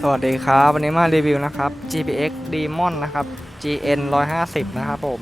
สวัสดีครับ วันนี้มารีวิวนะครับ GPX Demon นะครับ GN 150 นะครับผม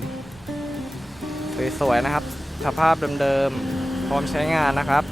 สวยๆนะครับ สภาพเดิมๆ พร้อมใช้งานนะครับ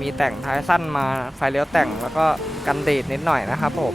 มีแต่งท้ายสั้นมา ไฟเลี้ยวแต่งแล้วก็กันดีดนิดหน่อยนะครับผม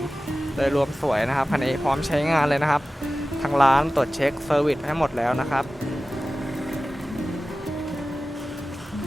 โดยรวมสวยนะครับคันนี้พร้อมใช้งานเลยนะครับ ทางร้านตรวจเช็คเซอร์วิสให้หมดแล้วนะครับ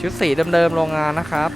ชุดสีเดิมๆ โรงงานนะครับ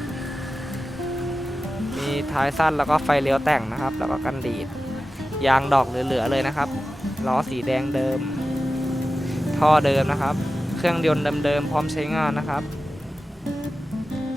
ท้ายสั้นแล้วก็ไฟเลี้ยวแต่งนะครับ แล้วก็กันดีดยางดอกเหลือๆเลยนะครับล้อสีแดงเดิม ท่อเดิมนะครับ เครื่องยนต์เดิมๆพร้อมใช้งานนะครับ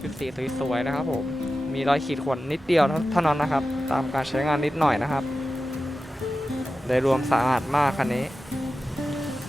ชุดสีสวยๆนะครับผมมีรอยขีดข่วนนิดเดียวเท่านั้นนะครับ ตามการใช้งานนิดหน่อยนะครับโดยรวมสะอาดมากคันนี้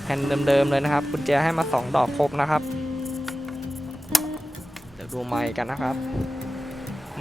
แผ่นเดิมๆเลยนะครับกุญแจให้มา 2 ดอกครบนะครับ เดี๋ยวดูไมค์กันนะครับ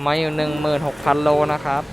มาอยู่หนึ่งหมื่นหกพันโลนะครับ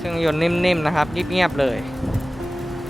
ซึ่งยนต์นิ่มๆนะครับเงียบๆเลย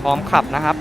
พร้อมขับนะครับ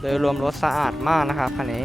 โดยรวมรถสะอาดมากนะครับคันนี้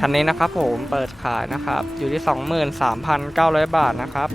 คันนี้นะครับผมเปิดขายนะครับ อยู่ที่ 23,900 บาทนะครับ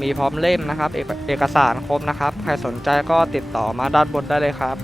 มีพร้อมเล่มนะครับ เอกเอกสารครบนะครับ ใครสนใจก็ติดต่อมาด้านบนได้เลยครับ